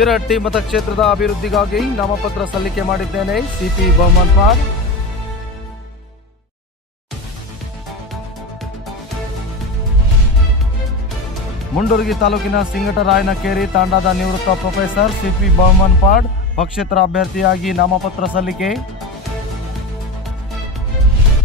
ಶಿರಹಟ್ಟಿ ಮತಕ್ಷೇತ್ರದ ಅಭಿವೃದ್ಧಿಗಾಗಿ ನಾಮಪತ್ರ ಸಲ್ಲಿಕೆ ಮಾಡಿದ್ದೇನೆ ಸಿಪಿ ಬಹುಮನ್ಪಾಡ್ ಮುಂಡೂರ್ಗಿ ತಾಲೂಕಿನ ಸಿಂಗಟರಾಯನಕೇರಿ ತಾಂಡಾದ ನಿವೃತ್ತ ಪ್ರೊಫೆಸರ್ ಸಿಪಿ ಬಹುಮನ್ಪಾಡ್ ಪಕ್ಷೇತರ ಅಭ್ಯರ್ಥಿಯಾಗಿ ನಾಮಪತ್ರ ಸಲ್ಲಿಕೆ.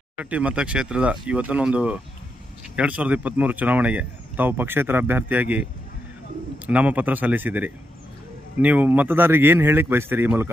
ಶಿರಹಟ್ಟಿ ಮತಕ್ಷೇತ್ರದ ಇವತ್ತನ್ನೊಂದು ಎರಡು ಸಾವಿರದ ಇಪ್ಪತ್ತ್ಮೂರು ಚುನಾವಣೆಗೆ ತಾವು ಪಕ್ಷೇತರ ಅಭ್ಯರ್ಥಿಯಾಗಿ ನಾಮಪತ್ರ ಸಲ್ಲಿಸಿದಿರಿ. ನೀವು ಮತದಾರರಿಗೆ ಏನು ಹೇಳಲಿಕ್ಕೆ ಬಯಸ್ತೀರಿ ಈ ಮೂಲಕ?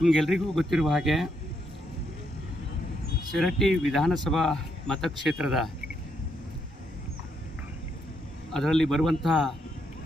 ನಿಮಗೆಲ್ರಿಗೂ ಗೊತ್ತಿರುವ ಹಾಗೆ ಶಿರಟ್ಟಿ ವಿಧಾನಸಭಾ ಮತಕ್ಷೇತ್ರದ ಅದರಲ್ಲಿ ಬರುವಂತಹ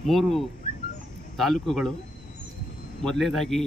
ಮೂರು ತಾಲೂಕುಗಳು. ಮೊದಲನೇದಾಗಿ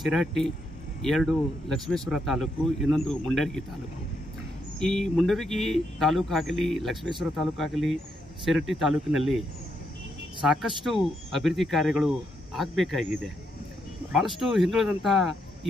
ಶಿರಹಟ್ಟಿ ಎರಡು ಲಕ್ಷ್ಮೇಶ್ವರ ತಾಲೂಕು, ಇನ್ನೊಂದು ಮುಂಡರಗಿ ತಾಲೂಕು. ಈ ಮುಂಡರಗಿ ತಾಲೂಕಾಗಲಿ, ಲಕ್ಷ್ಮೇಶ್ವರ ತಾಲೂಕಾಗಲಿ ಶಿರಟ್ಟಿ ತಾಲೂಕಿನಲ್ಲಿ ಸಾಕಷ್ಟು ಅಭಿವೃದ್ಧಿ ಕಾರ್ಯಗಳು ಆಗಬೇಕಾಗಿದೆ. ಭಾಳಷ್ಟು ಹಿಂದುಳಿದಂಥ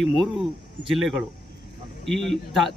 ಈ ಮೂರು ಜಿಲ್ಲೆಗಳು, ಈ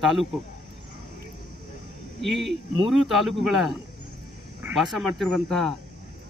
ತಾಲೂಕು. ಈ ಮೂರು ತಾಲೂಕುಗಳ ವಾಸ ಮಾಡ್ತಿರುವಂಥ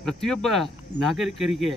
ಪ್ರತಿಯೊಬ್ಬ ನಾಗರಿಕರಿಗೆ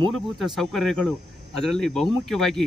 ಮೂಲಭೂತ ಸೌಕರ್ಯಗಳು ಅದರಲ್ಲಿ ಬಹುಮುಖ್ಯವಾಗಿ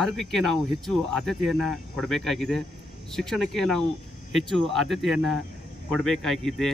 ಆರೋಗ್ಯಕ್ಕೆ ನಾವು ಹೆಚ್ಚು ಆದ್ಯತೆಯನ್ನು ಕೊಡಬೇಕಾಗಿದೆ. ಶಿಕ್ಷಣಕ್ಕೆ ನಾವು ಹೆಚ್ಚು ಆದ್ಯತೆಯನ್ನು ಕೊಡಬೇಕಾಗಿದೆ.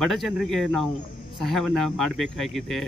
ಬಡ ಜನರಿಗೆ ನಾವು ಸಹಾಯವನ್ನು ಮಾಡಬೇಕಾಗಿದೆ.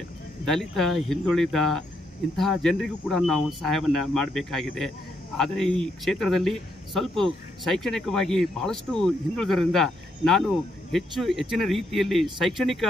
ದಲಿತ ಹಿಂದುಳಿದ ಇಂತಹ ಜನರಿಗೂ ಕೂಡ ನಾವು ಸಹಾಯವನ್ನು ಮಾಡಬೇಕಾಗಿದೆ. ಆದರೆ ಈ ಕ್ಷೇತ್ರದಲ್ಲಿ ಸ್ವಲ್ಪ ಶೈಕ್ಷಣಿಕವಾಗಿ ಬಹಳಷ್ಟು ಹಿಂದುಳಿದರಿಂದ ನಾನು ಹೆಚ್ಚು ಹೆಚ್ಚಿನ ರೀತಿಯಲ್ಲಿ ಶೈಕ್ಷಣಿಕ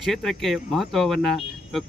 ಕ್ಷೇತ್ರಕ್ಕೆ ಮಹತ್ವವನ್ನು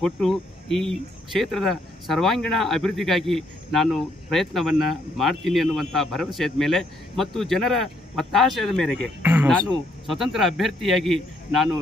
ಕೊಟ್ಟು ಈ ಕ್ಷೇತ್ರದ ಸರ್ವಾಂಗೀಣ ಅಭಿವೃದ್ಧಿಗಾಗಿ ನಾನು ಪ್ರಯತ್ನವನ್ನು ಮಾಡ್ತೀನಿ ಅನ್ನುವಂಥ ಭರವಸೆಯ ಮೇಲೆ ಮತ್ತು ಜನರ ಒತ್ತಾಸೆಯದ ಮೇರೆಗೆ ನಾನು ಸ್ವತಂತ್ರ ಅಭ್ಯರ್ಥಿಯಾಗಿ ನಾನು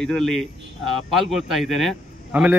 ಇದರಲ್ಲಿ ಪಾಲ್ಗೊಳ್ತಾ ಇದ್ದೇನೆ. ಆಮೇಲೆ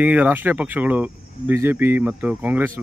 ಈಗ ರಾಷ್ಟ್ರೀಯ ಪಕ್ಷಗಳು ಬಿಜೆಪಿ ಮತ್ತು ಕಾಂಗ್ರೆಸ್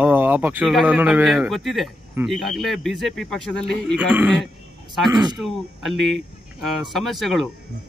ಆ ಪಕ್ಷಗಳನ್ನು ಗೊತ್ತಿದೆ. ಈಗಾಗಲೇ ಬಿಜೆಪಿ ಪಕ್ಷದಲ್ಲಿ ಈಗಾಗಲೇ ಸಾಕಷ್ಟು ಅಲ್ಲಿ ಸಮಸ್ಯೆಗಳು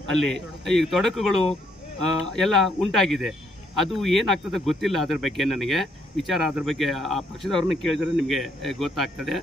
ಅಲ್ಲಿ ಈ ತೊಡಕುಗಳು ಎಲ್ಲ ಉಂಟಾಗಿದೆ. ಅದು ಏನಾಗ್ತದೆ ಗೊತ್ತಿಲ್ಲ ಅದ್ರ ಬಗ್ಗೆ ನನಗೆ. ವಿಚಾರ ಅದ್ರ ಬಗ್ಗೆ ಆ ಪಕ್ಷದವ್ರನ್ನ ಕೇಳಿದರೆ ನಿಮಗೆ ಗೊತ್ತಾಗ್ತದೆ.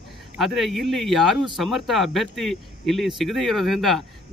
ಆದರೆ ಇಲ್ಲಿ ಯಾರು ಸಮರ್ಥ ಅಭ್ಯರ್ಥಿ ಇಲ್ಲಿ ಸಿಗದೇ ಇರೋದ್ರಿಂದ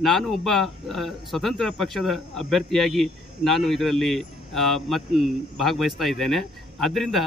ನಾನು ಒಬ್ಬ ಸ್ವತಂತ್ರ ಪಕ್ಷದ ಅಭ್ಯರ್ಥಿಯಾಗಿ ನಾನು ಇದರಲ್ಲಿ ಮತ್, ಭಾಗವಹಿಸ್ತಾ ಇದ್ದೇನೆ. ಅದರಿಂದ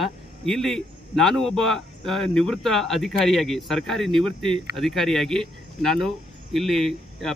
ಇಲ್ಲಿ ನಾನು ಒಬ್ಬ ನಿವೃತ್ತ ಅಧಿಕಾರಿಯಾಗಿ, ಸರ್ಕಾರಿ ನಿವೃತ್ತಿ ಅಧಿಕಾರಿಯಾಗಿ ನಾನು ಇಲ್ಲಿ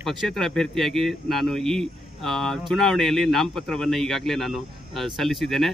ಪಕ್ಷೇತರ ಅಭ್ಯರ್ಥಿಯಾಗಿ ನಾನು ಈ ಚುನಾವಣೆಯಲ್ಲಿ ನಾಮಪತ್ರವನ್ನು ಈಗಾಗಲೇ ನಾನು ಸಲ್ಲಿಸಿದ್ದೇನೆ.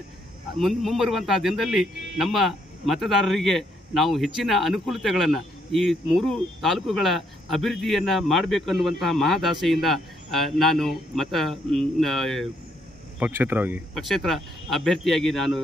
ಮುನ್ ಮುಂಬರುವಂತಹ ದಿನದಲ್ಲಿ ನಮ್ಮ ಮತದಾರರಿಗೆ ನಾವು ಹೆಚ್ಚಿನ ಅನುಕೂಲತೆಗಳನ್ನು ಈ ಮೂರು ತಾಲೂಕುಗಳ ಅಭಿವೃದ್ಧಿಯನ್ನು ಮಾಡಬೇಕನ್ನುವಂತಹ ಮಹಾದಾಸೆಯಿಂದ ನಾನು ಮತ ಪಕ್ಷೇತ್ರವಾಗಿ ಪಕ್ಷೇತ್ರ ಪಕ್ಷೇತರವಾಗಿ. ಪಕ್ಷೇತರ ಅಭ್ಯರ್ಥಿಯಾಗಿ ನಾನು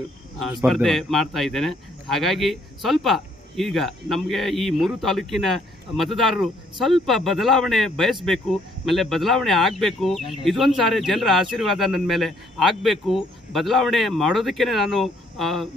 ಸ್ಪರ್ಧೆ ಮಾಡ್ತಾ ಇದ್ದೇನೆ. ಹಾಗಾಗಿ ಸ್ವಲ್ಪ ಈಗ ನಮಗೆ ಈ ಮೂರು ತಾಲೂಕಿನ ಮತದಾರರು ಸ್ವಲ್ಪ ಬದಲಾವಣೆ ಬಯಸಬೇಕು ಆಮೇಲೆ ಬದಲಾವಣೆ ಆಗಬೇಕು. ಇದೊಂದು ಸಾರಿ ಜನರ ಆಶೀರ್ವಾದ ನನ್ನ ಮೇಲೆ ಆಗಬೇಕು. ಬದಲಾವಣೆ ಮಾಡೋದಕ್ಕೇ ನಾನು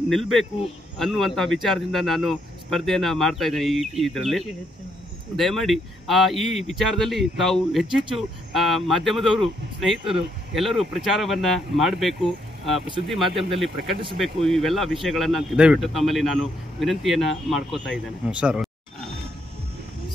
ನಿಲ್ಲಬೇಕು ಅನ್ನುವಂಥ ವಿಚಾರದಿಂದ ನಾನು ಸ್ಪರ್ಧೆಯನ್ನು ಮಾಡ್ತಾ ಇದ್ದೇನೆ ಈ ಇದರಲ್ಲಿ. ದಯಮಾಡಿ ಆ, ಈ ವಿಚಾರದಲ್ಲಿ ತಾವು ಹೆಚ್ಚೆಚ್ಚು ಮಾಧ್ಯಮದವರು ಸ್ನೇಹಿತರು ಎಲ್ಲರೂ ಪ್ರಚಾರವನ್ನು ಮಾಡಬೇಕು. ಸುದ್ದಿ ಮಾಧ್ಯಮದಲ್ಲಿ ಪ್ರಕಟಿಸಬೇಕು ಇವೆಲ್ಲ ವಿಷಯಗಳನ್ನು ದಯವಿಟ್ಟು. ತಮ್ಮಲ್ಲಿ ನಾನು ವಿನಂತಿಯನ್ನ ಮಾಡ್ಕೋತಾ ಇದ್ದೇನೆ.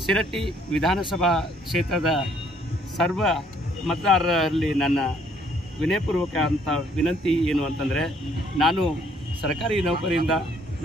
ಶಿರಟ್ಟಿ ವಿಧಾನಸಭಾ ಕ್ಷೇತ್ರದ ಸರ್ವ ಮತದಾರರಲ್ಲಿ ನನ್ನ ವಿನಯಪೂರ್ವಕ ಅಂತ ವಿನಂತಿ ಏನು ಅಂತಂದರೆ ನಾನು ಸರ್ಕಾರಿ ನೌಕರಿಯಿಂದ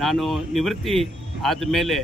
ನಾನು ನಿವೃತ್ತಿ ಆದ ಮೇಲೆ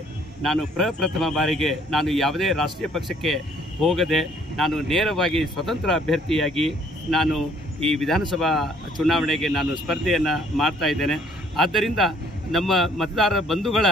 ನಾನು ಪ್ರಪ್ರಥಮ ಬಾರಿಗೆ ನಾನು ಯಾವುದೇ ರಾಷ್ಟ್ರೀಯ ಪಕ್ಷಕ್ಕೆ ಹೋಗದೆ ನಾನು ನೇರವಾಗಿ ಸ್ವತಂತ್ರ ಅಭ್ಯರ್ಥಿಯಾಗಿ ನಾನು ಈ ವಿಧಾನಸಭಾ ಚುನಾವಣೆಗೆ ನಾನು ಸ್ಪರ್ಧೆಯನ್ನು ಮಾಡ್ತಾ ಇದ್ದೇನೆ. ಆದ್ದರಿಂದ ನಮ್ಮ ಮತದಾರ ಬಂಧುಗಳ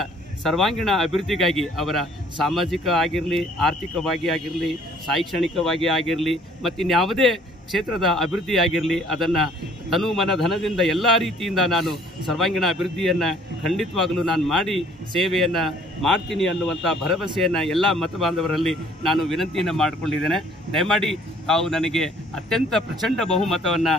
ಸರ್ವಾಂಗೀಣ ಅಭಿವೃದ್ಧಿಗಾಗಿ, ಅವರ ಸಾಮಾಜಿಕ ಆಗಿರಲಿ, ಆರ್ಥಿಕವಾಗಿ ಆಗಿರಲಿ, ಶೈಕ್ಷಣಿಕವಾಗಿ ಆಗಿರಲಿ, ಮತ್ತಿನ್ಯಾವುದೇ ಕ್ಷೇತ್ರದ ಅಭಿವೃದ್ಧಿ ಆಗಿರಲಿ ಅದನ್ನು ತನು ಮನ ಧನದಿಂದ ಎಲ್ಲ ರೀತಿಯಿಂದ ನಾನು ಸರ್ವಾಂಗೀಣ ಅಭಿವೃದ್ಧಿಯನ್ನು ಖಂಡಿತವಾಗಲೂ ನಾನು ಮಾಡಿ ಸೇವೆಯನ್ನು ಮಾಡ್ತೀನಿ ಅನ್ನುವಂಥ ಭರವಸೆಯನ್ನು ಎಲ್ಲ ಮತ ಬಾಂಧವರಲ್ಲಿ ನಾನು ವಿನಂತಿಯನ್ನು ಮಾಡಿಕೊಂಡಿದ್ದೇನೆ. ದಯಮಾಡಿ ತಾವು ನನಗೆ ಅತ್ಯಂತ ಪ್ರಚಂಡ ಬಹುಮತವನ್ನು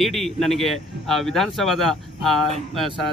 ನೀಡಿ ನನಗೆ ವಿಧಾನಸಭಾದ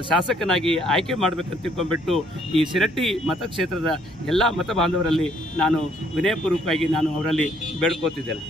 ಶಾಸಕನಾಗಿ ಆಯ್ಕೆ ಮಾಡಬೇಕಂತ ತಿಳ್ಕೊಂಡ್ಬಿಟ್ಟು ಈ ಸಿರಟ್ಟಿ ಮತಕ್ಷೇತ್ರದ ಎಲ್ಲ ಮತ ಬಾಂಧವರಲ್ಲಿ ನಾನು ವಿನಯಪೂರ್ವಕವಾಗಿ ನಾನು ಅವರಲ್ಲಿ ಬೇಡ್ಕೋತಿದ್ದೇನೆ.